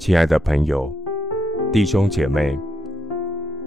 亲爱的朋友、弟兄姐妹，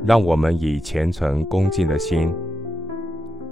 让我们以虔诚恭敬的心，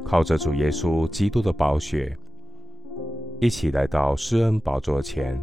靠着主耶稣基督的宝血，一起来到施恩宝座前，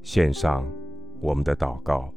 献上我们的祷告。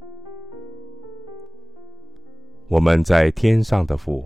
我们在天上的父，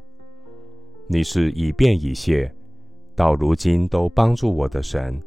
你是以便以谢，到如今都帮助我的神。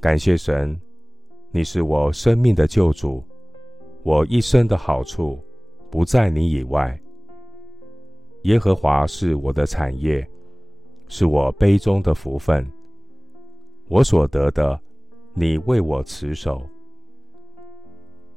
感谢神。你是我生命的救主，我一生的好处不在你以外。耶和华是我的产业，是我杯中的福分。我所得的，你为我持守。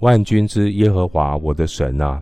万军之耶和华我的神啊，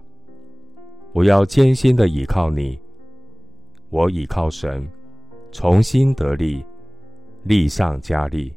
我要艰辛的倚靠你。我倚靠神，重新得力，力上加力。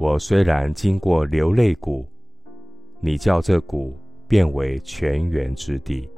我虽然经过流泪谷，你叫这谷变为泉源之地。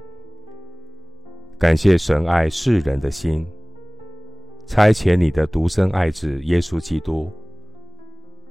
感谢神爱世人的心，差遣你的独生爱子耶稣基督，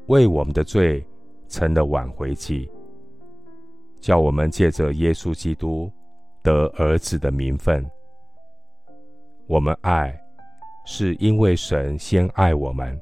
为我们的罪成了挽回祭，叫我们借着耶稣基督得儿子的名分。我们爱，是因为神先爱我们。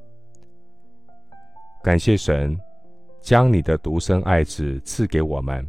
感谢神，将你的独生爱子赐给我们，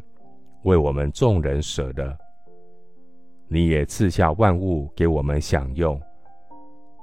为我们众人舍了。你也赐下万物给我们享用，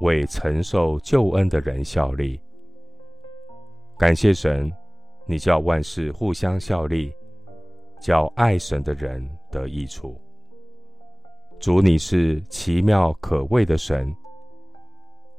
为承受救恩的人效力。感谢神，你叫万事互相效力，叫爱神的人得益处。主，你是奇妙可畏的神，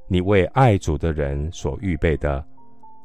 你为爱主的人所预备的。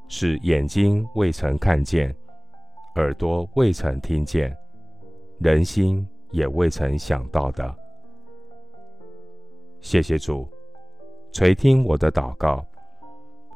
是眼睛未曾看见，耳朵未曾听见，人心也未曾想到的。谢谢主，垂听我的祷告，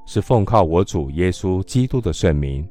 是奉靠我主耶稣基督的圣名。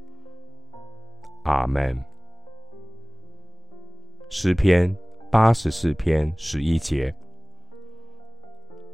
阿门。诗篇八十四篇十一节，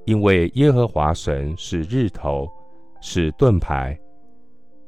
因为耶和华神是日头，是盾牌。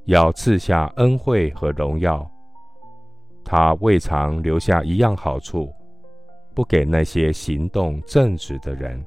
要赐下恩惠和荣耀，他未尝留下一样好处，不给那些行动正直的人。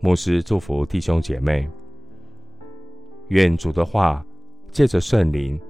牧师祝福弟兄姐妹，愿主的话借着圣灵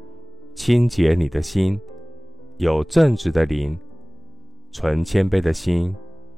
清洁你的心，有正直的灵，存谦卑的心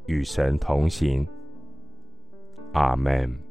与神同行。阿门。